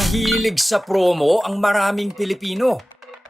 Mahilig sa promo ang maraming Pilipino.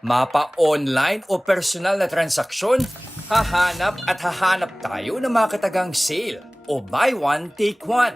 Mapa online o personal na transaksyon, hahanap at hahanap tayo ng mga katagang sale o buy one, take one.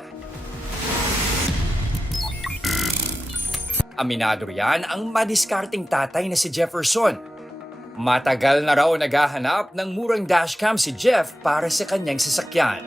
Aminado riyan ang madiskarting tatay na si Jefferson. Matagal na raw naghahanap ng murang dashcam si Jeff para sa kanyang sasakyan.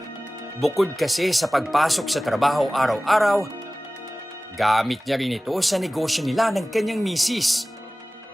Bukod kasi sa pagpasok sa trabaho araw-araw, gamit niya rin ito sa negosyo nila ng kanyang misis.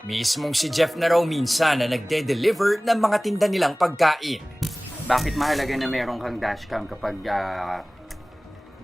Mismong si Jeff na raw minsan na nagde-deliver ng mga tinda nilang pagkain. Bakit mahalaga na meron kang dashcam kapag ah,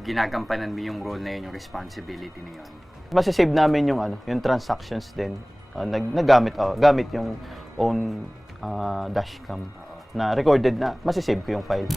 ginagampanan mo yung role na yun, yung responsibility na yun? Masisave namin yung ano, yung transactions din. Ah, nag nagamit oh, gamit yung own ah, dashcam na recorded na masisave ko yung file.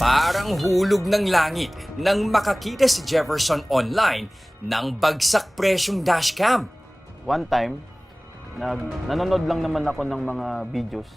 Parang hulog ng langit nang makakita si Jefferson online ng bagsak presyong dashcam. One time, nag nanonood lang naman ako ng mga videos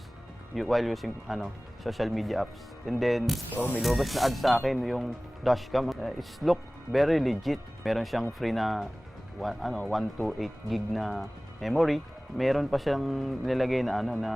while using ano, social media apps. And then, oh, may lumabas na ad sa akin yung dashcam. Uh, it's look very legit. Meron siyang free na one, ano, 128 gig na memory. Meron pa siyang nilagay na ano na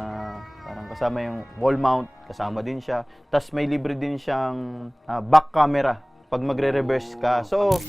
parang kasama yung wall mount, kasama din siya. Tapos may libre din siyang ah, back camera pag magre-reverse ka. So,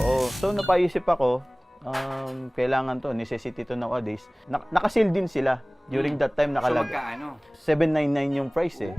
oo, so napaisip ako, um, kailangan to, necessity to nowadays. Nak- nakasil din sila. During that time So nakalag magkaano? 799 yung price eh.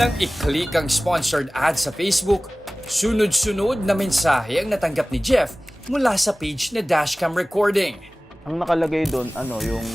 Nang i-click ang sponsored ad sa Facebook, sunod-sunod na mensahe ang natanggap ni Jeff mula sa page na dashcam recording. Ang nakalagay doon, ano, yung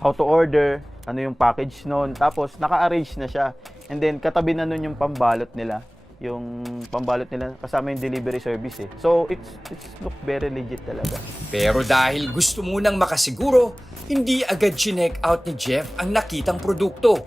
how to order, ano yung package noon, tapos naka-arrange na siya. And then katabi na nun yung pambalot nila, yung pambalot nila kasama yung delivery service eh. So it's it's look very legit talaga. Pero dahil gusto munang makasiguro, hindi agad chinek out ni Jeff ang nakitang produkto.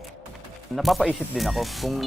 Napapaisip din ako kung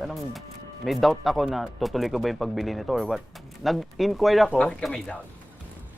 anong may doubt ako na tutuloy ko ba yung pagbili nito or what. Nag-inquire ako Bakit ka may doubt?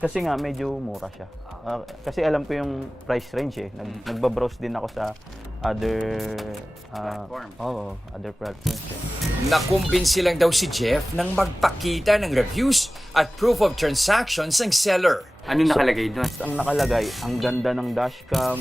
Kasi nga medyo mura siya. Ah, kasi alam ko yung price range eh. Nag, Nagbabrowse din ako sa other ah, Platforms. Oo, other platforms. Eh. Nakumbinsi lang daw si Jeff nang magpakita ng reviews at proof of transactions ang seller. Ano nakalagay doon? Ang nakalagay, ang ganda ng dashcam,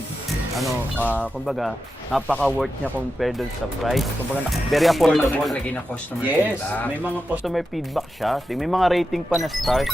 ano, ah, kumbaga, napaka-worth niya compared dun sa price. Kumbaga, na- very affordable. Nakalagay ng customer Yes, feedback. may mga customer feedback siya. May mga rating pa na stars.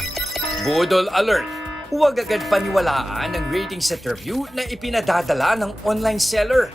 Budol alert! Huwag agad paniwalaan ang rating set review na ipinadadala ng online seller.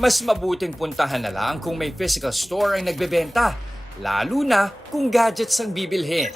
Mas mabuting puntahan na lang kung may physical store ang nagbebenta, lalo na kung gadgets ang bibilhin.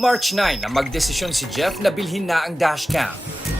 March 9 na magdesisyon si Jeff na bilhin na ang dashcam.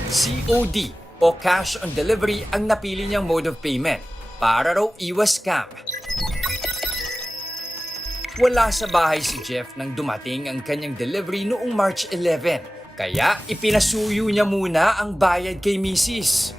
COD o cash on delivery ang napili niyang mode of payment para raw iwas scam. Wala sa bahay si Jeff nang dumating ang kanyang delivery noong March 11. Kaya ipinasuyo niya muna ang bayad kay Mrs.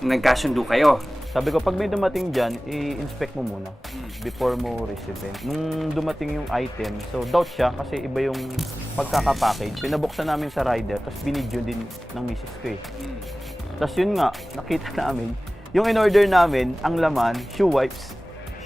Nagkasundo kayo. Sabi ko, pag may dumating dyan, i-inspect mo muna before mo receive it. Nung dumating yung item, so doubt siya kasi iba yung pagkakapackage. Pinabuksan namin sa rider, tapos binidyo din ng misis ko eh. Tapos yun nga, nakita namin, yung in-order namin, ang laman, shoe wipes.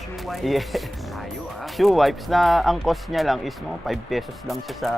Shoe wipes. Yes. Tayo ah. Shoe wipes na ang cost niya lang is mga 5 pesos lang siya sa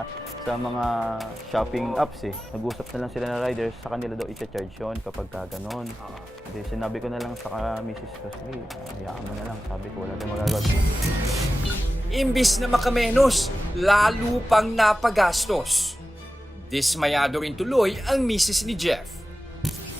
sa mga shopping apps eh. Nag-usap na lang sila ng riders, sa kanila daw i-charge yun kapag ka ganon. Hindi, sinabi ko na lang sa ka- misis ko, sige, hayaan mo na lang. Sabi ko, wala tayong magagawa. Imbis na makamenos, lalo pang napagastos. Dismayado rin tuloy ang Mrs. ni Jeff.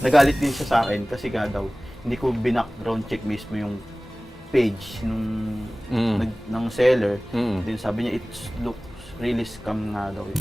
Nagalit din siya sa akin kasi nga daw, hindi ko binak-ground check mismo yung page nung nag, ng seller. Then sabi niya, it looks really scam nga daw. eh.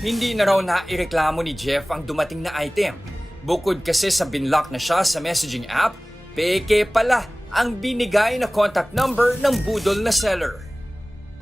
Hindi na raw naireklamo ni Jeff ang dumating na item. Bukod kasi sa binlock na siya sa messaging app, peke pala ang binigay na contact number ng budol na seller.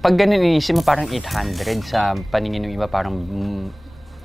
Pag ganun inisip mo parang 800 sa paningin ng iba parang mm,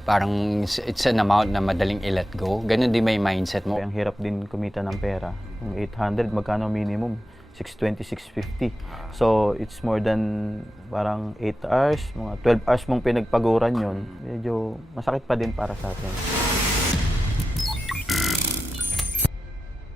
parang it's it's an amount na madaling i-let go. Ganun din may mindset mo. Ang hirap din kumita ng pera. Yung 800, magkano minimum? 620, 650. So, it's more than parang 8 hours, mga 12 hours mong pinagpaguran yon. Medyo masakit pa din para sa atin.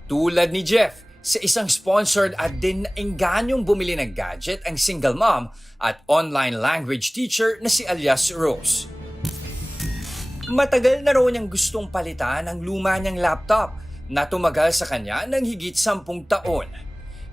Tulad ni Jeff, sa isang sponsored at din enganyong bumili ng gadget ang single mom at online language teacher na si alias Rose. Matagal na raw niyang gustong palitan ang luma niyang laptop na tumagal sa kanya ng higit sampung taon.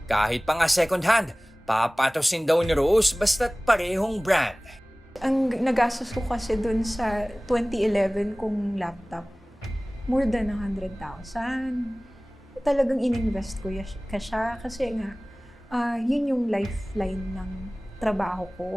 Kahit pa nga second hand, papatosin daw ni Rose basta't parehong brand. Ang nagastos ko kasi dun sa 2011 kong laptop, more than 100,000. Talagang ininvest ko ka siya kasi nga, ah, yun yung lifeline ng trabaho ko.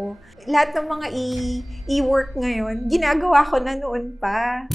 Lahat ng mga e- e-work ngayon, ginagawa ko na noon pa.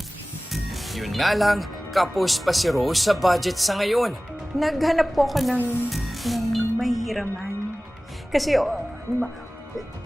Yun nga lang, kapos pa si Rose sa budget sa ngayon. Naghanap po ako ng, ng mahihiraman. Kasi ma-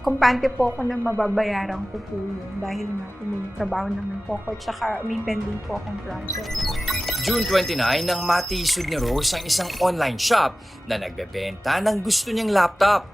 kumpante po ako na mababayaran ko po yun dahil nga trabaho naman po ako tsaka may pending po akong project. June 29 nang matisod ni Rose ang isang online shop na nagbebenta ng gusto niyang laptop.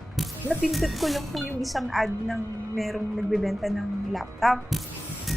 Napindot ko lang po yung isang ad ng merong nagbebenta ng laptop.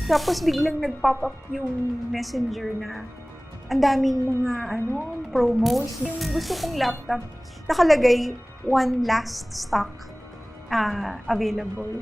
Tapos biglang nag-pop up yung messenger na ang daming mga ano, promos. Yung gusto kong laptop, nakalagay one last stock ah, available.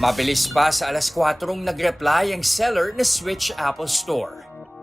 Mabilis pa sa alas 4 nag-reply ang seller na Switch Apple Store.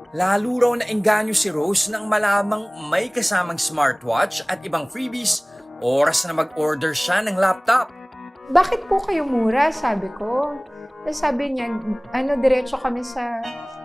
Lalo raw na engganyo si Rose nang malamang may kasamang smartwatch at ibang freebies oras na mag-order siya ng laptop. Bakit po kayo mura? Sabi ko. Tapos sabi niya, ano, diretso kami sa,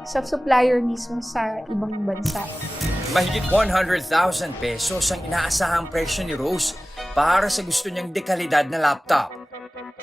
sa supplier mismo sa ibang bansa. Mahigit 100,000 pesos ang inaasahang presyo ni Rose para sa gusto niyang dekalidad na laptop.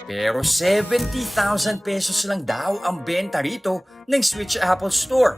Pero 70,000 pesos lang daw ang benta rito ng Switch Apple Store.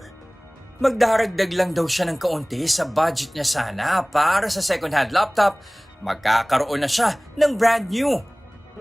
Magdaragdag lang daw siya ng kaunti sa budget niya sana para sa second-hand laptop, magkakaroon na siya ng brand new.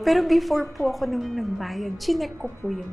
Pero before po ako nung nagbayad, chinek ko po yung,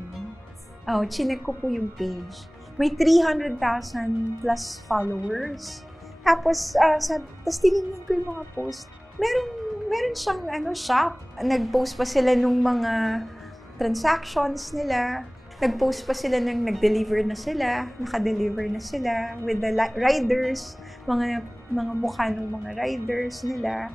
oh, chinek ko po yung page. May 300,000 plus followers. Tapos, uh, sab- tapos tinignan ko yung mga post. Meron, meron siyang ano, shop. Nag-post pa sila nung mga transactions nila. Nag-post pa sila ng nag-deliver na sila, naka-deliver na sila with the riders, mga mga mukha ng mga riders nila.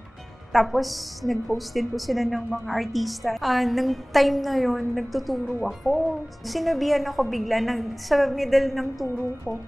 Tapos, nag-post din po sila ng mga artista. Ah, nang time na yon nagtuturo ako. Sinabihan ako bigla, nag, sa middle ng turo ko,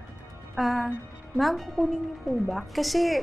ah, ma'am, kukunin niyo po ba? Kasi,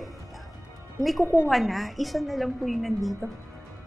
may kukuha na, isa na lang po yung nandito.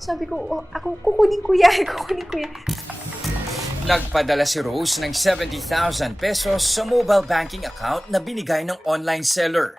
Sabi ko, oh, ako, kukunin ko yan, kukunin ko yan. Nagpadala si Rose ng 70,000 pesos sa mobile banking account na binigay ng online seller.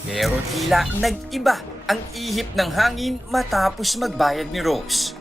Pero tila nag-iba ang ihip ng hangin matapos magbayad ni Rose.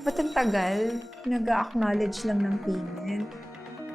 Matantagal, nag-acknowledge lang ng payment.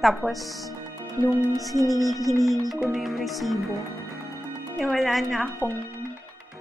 Tapos, nung hiningi, hinihingi ko na yung resibo, na wala na akong,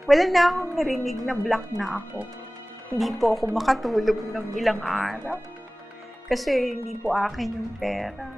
wala na akong narinig na black na ako. Hindi po ako makatulog ng ilang araw. Kasi hindi po akin yung pera.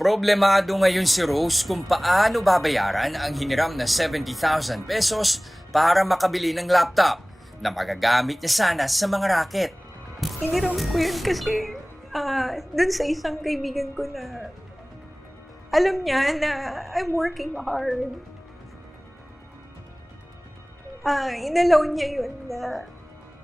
Problemado ngayon si Rose kung paano babayaran ang hiniram na 70,000 pesos para makabili ng laptop na magagamit niya sana sa mga racket. Iniram ko yun kasi ah dun sa isang kaibigan ko na alam niya na I'm working hard. Ah, inalaw niya yun na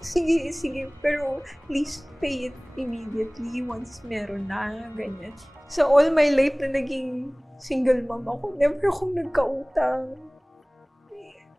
sige, sige, pero please pay it immediately once meron na, ganyan. So all my life na naging single mom ako, never akong nagkautang.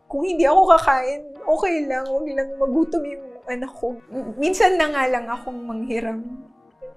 Kung hindi ako kakain, okay lang, huwag lang magutom yung anak ko. Minsan na nga lang akong manghiram.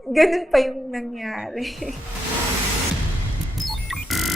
Ganun pa yung nangyari.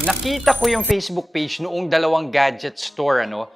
Nakita ko yung Facebook page noong dalawang gadget store, ano?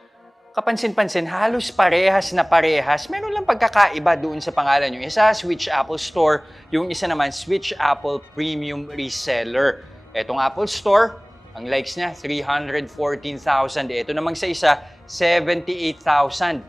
Kapansin-pansin, halos parehas na parehas. Meron lang pagkakaiba doon sa pangalan. Yung isa, Switch Apple Store. Yung isa naman, Switch Apple Premium Reseller. Etong Apple Store, ang likes niya, 314,000. Ito namang sa isa, 78,000.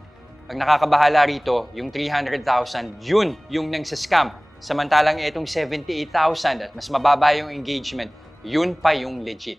Ang nakakabahala rito, yung 300,000, yun yung nang scam. Samantalang itong 78,000 at mas mababa yung engagement, yun pa yung legit.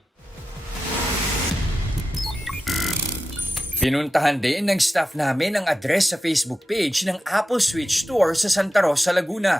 Pinuntahan din ng staff namin ang address sa Facebook page ng Apple Switch Store sa Santa Rosa, Laguna.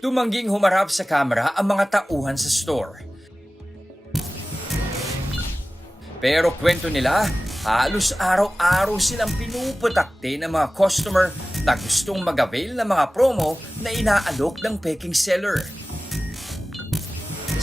Tumangging humarap sa kamera ang mga tauhan sa store. Pero kwento nila, halos araw-araw silang pinuputakte ng mga customer na gustong mag-avail ng mga promo na inaalok ng peking seller.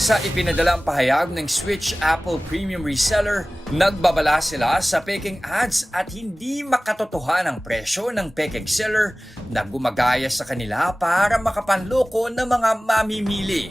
Sa ipinadalang pahayag ng Switch Apple Premium Reseller, nagbabala sila sa peking ads at hindi makatotohan ang presyo ng peking seller na gumagaya sa kanila para makapanloko ng mga mamimili.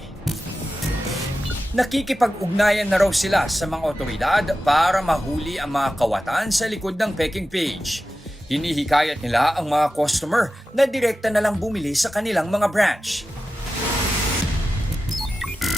Nakikipag-ugnayan na raw sila sa mga otoridad para mahuli ang mga kawatan sa likod ng peking page. Hinihikayat nila ang mga customer na direkta na lang bumili sa kanilang mga branch.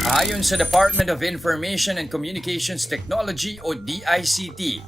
Ayon sa Department of Information and Communications Technology o DICT,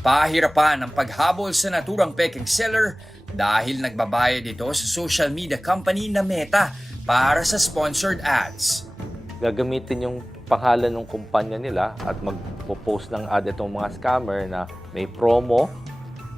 pahirapan ang paghabol sa naturang peking seller dahil nagbabayad ito sa social media company na Meta para sa sponsored ads. gagamitin yung pangalan ng kumpanya nila at magpo-post ng ad itong mga scammer na may promo,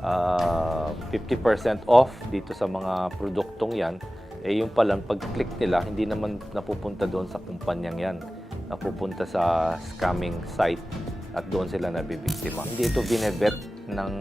ah, 50% off dito sa mga produktong yan, eh yung palang pag-click nila, hindi naman napupunta doon sa kumpanyang yan. Napupunta sa scamming site at doon sila nabibiktima. Hindi ito binebet ng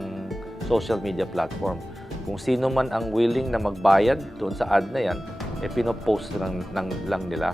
social media platform. Kung sino man ang willing na magbayad doon sa ad na yan, eh pinopost lang, lang, lang nila.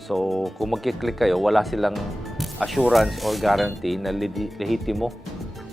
So, kung magkiklik kayo, wala silang assurance or guarantee na lehitimo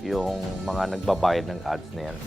yung mga nagbabayad ng ads na yan.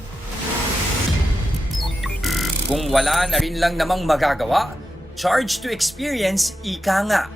Kung wala na rin lang namang magagawa, charge to experience ika nga.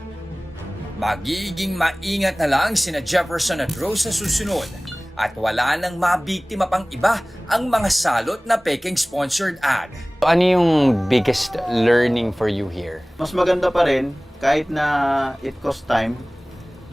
Magiging maingat na lang sina Jefferson at Rose sa susunod at wala nang mabiktima pang iba ang mga salot na peking sponsored ad. Ano yung biggest learning for you here? Mas maganda pa rin, kahit na it costs time,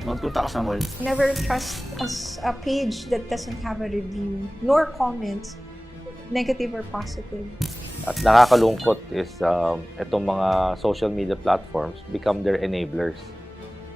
magpunta ka sa mall. Never trust as a page that doesn't have a review, nor comments, negative or positive. At nakakalungkot is um, itong mga social media platforms become their enablers.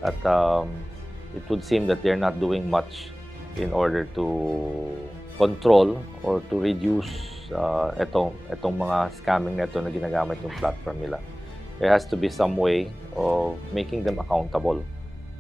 At um, it would seem that they're not doing much in order to control or to reduce uh, itong, itong mga scamming na ito na ginagamit yung platform nila. There has to be some way of making them accountable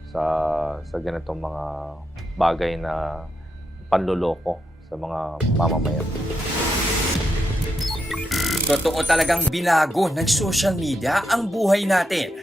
sa sa ganitong mga bagay na panloloko sa mga mamamayan. Totoo talagang binago ng social media ang buhay natin.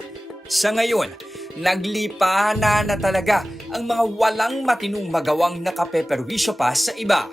Sa ngayon, naglipa na na talaga ang mga walang matinong magawang nakapeperwisyo pa sa iba.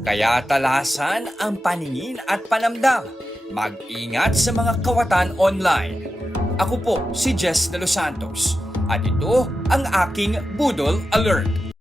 Kaya talasan ang paningin at panamdam. Mag-ingat sa mga kawatan online. Ako po si Jess De Los Santos at ito ang aking Budol Alert.